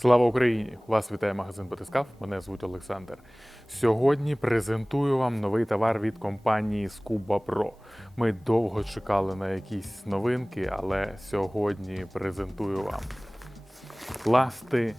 Слава Україні! Вас вітає магазин Батискав. Мене звуть Олександр. Сьогодні презентую вам новий товар від компанії Scuba Pro. Ми довго чекали на якісь новинки, але сьогодні презентую вам ласти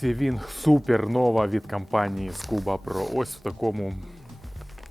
Сівін Supernova від компанії Scuba Pro. Ось в такому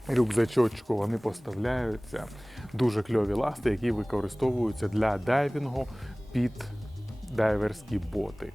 рюкзачочку вони поставляються. Дуже кльові ласти, які використовуються для дайвінгу під дайверські боти.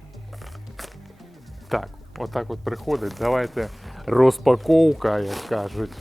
Так, отак от приходить. Давайте розпаковка, як кажуть.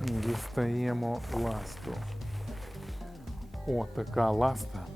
Дістаємо ласту. О, така ласта.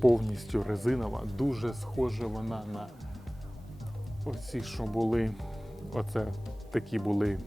Повністю резинова. Дуже схожа вона на оці, що були. Оце такі були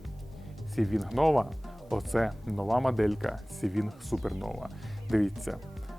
Сівінг Нова. Оце нова моделька Сівінг Supernova. Дивіться,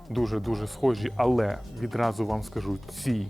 дуже-дуже схожі, але відразу вам скажу, ці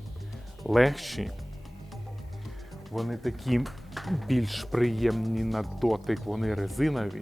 легші, вони такі більш приємні на дотик, вони резинові.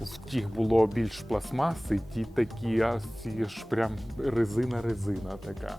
В тих було більш пластмаси, ті такі, а ці ж прям резина-резина така.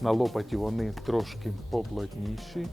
На лопаті вони трошки поплотніші,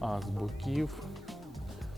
а з боків.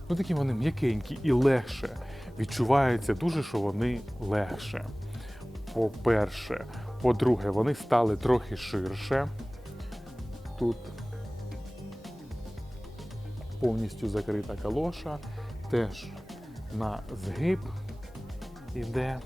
Ну такі вони м'якенькі і легше. Відчувається дуже, що вони легше. По-перше. По-друге, вони стали трохи ширше. Тут повністю закрита калоша, теж на згиб іде.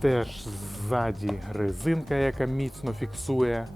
Теж ззаді резинка, яка міцно фіксує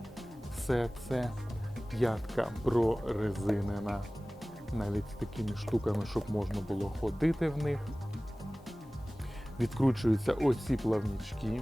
все це. П'ятка прорезинена навіть такими штуками, щоб можна було ходити в них. Відкручуються оці плавнічки.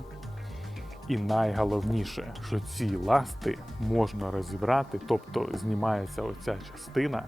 І найголовніше, що ці ласти можна розібрати, тобто знімається оця частина,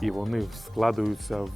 і вони складаються в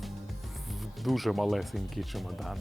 дуже малесенький чемодан.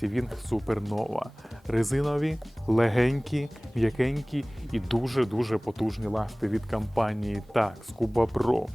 Сівінг Supernova. Резинові, легенькі, м'якенькі і дуже-дуже потужні ласти від компанії так, Scuba Pro.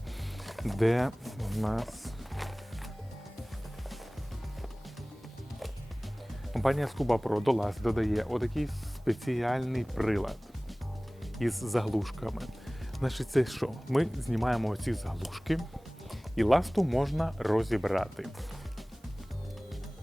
Де в нас компанія Scuba Pro до ласт додає отакий спеціальний прилад із заглушками. Значить, це що? Ми знімаємо оці заглушки, і ласту можна розібрати.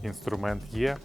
Інструмент є,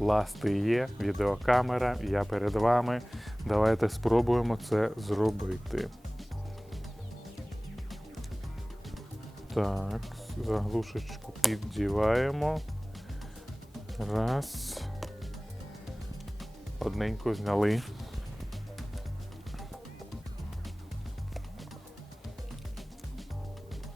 ласти є, відеокамера, я перед вами. Давайте спробуємо це зробити. Так, заглушечку піддіваємо. Раз. Одненько зняли.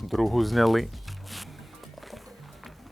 Другу зняли.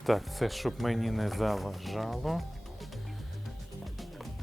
Так, це щоб мені не заважало.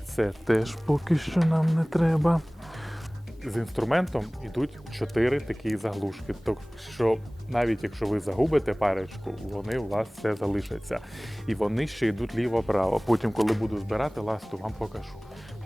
Це теж поки що нам не треба. З інструментом йдуть чотири такі заглушки. Так що навіть якщо ви загубите парочку, вони у вас все залишаться. І вони ще йдуть ліво-право. Потім, коли буду збирати ласту, вам покажу.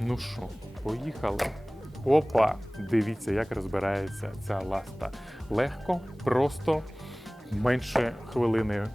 Ну що, поїхали. Опа! Дивіться, як розбирається ця ласта. Легко, просто менше хвилини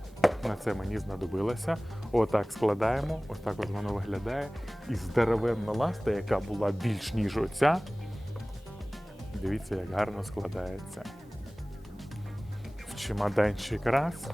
на це мені знадобилося. Отак складаємо, ось так от воно виглядає. І здоровенна ласта, яка була більш ніж оця. Дивіться, як гарно складається. В чемоданчик раз.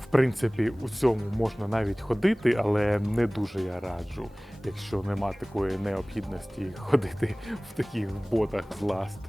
В принципі, у цьому можна навіть ходити, але не дуже я раджу, якщо нема такої необхідності ходити в таких ботах з ласт.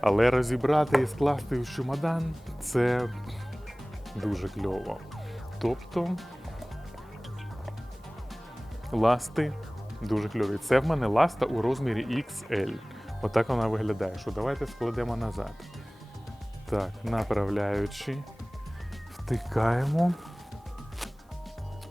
Але розібрати і скласти в чемодан це дуже кльово. Тобто ласти дуже кльові. Це в мене ласта у розмірі XL. Отак вона виглядає. Що давайте складемо назад. Так, направляючи, втикаємо.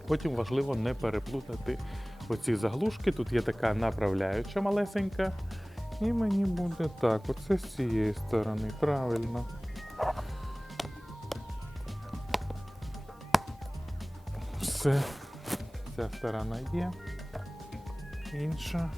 Потім важливо не переплутати оці заглушки. Тут є така направляюча малесенька. І мені буде так, оце з цієї сторони, правильно. Все, ця сторона є. Інша.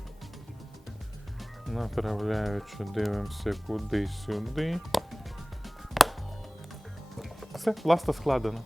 Направляючи, дивимося куди сюди. все, ласта складена.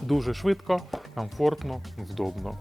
Дуже швидко, комфортно, вдобно.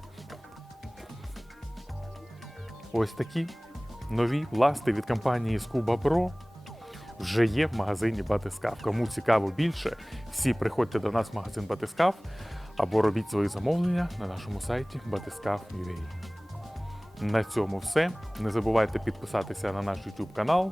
Ось такі нові ласти від компанії Scuba Pro вже є в магазині Батискав. Кому цікаво більше, всі приходьте до нас в магазин Батискав або робіть свої замовлення на нашому сайті batiskav.ua. На цьому все. Не забувайте підписатися на наш YouTube канал,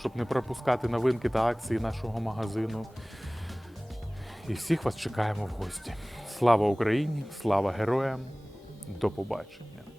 щоб не пропускати новинки та акції нашого магазину. І всіх вас чекаємо в гості. Слава Україні! Слава героям! До побачення!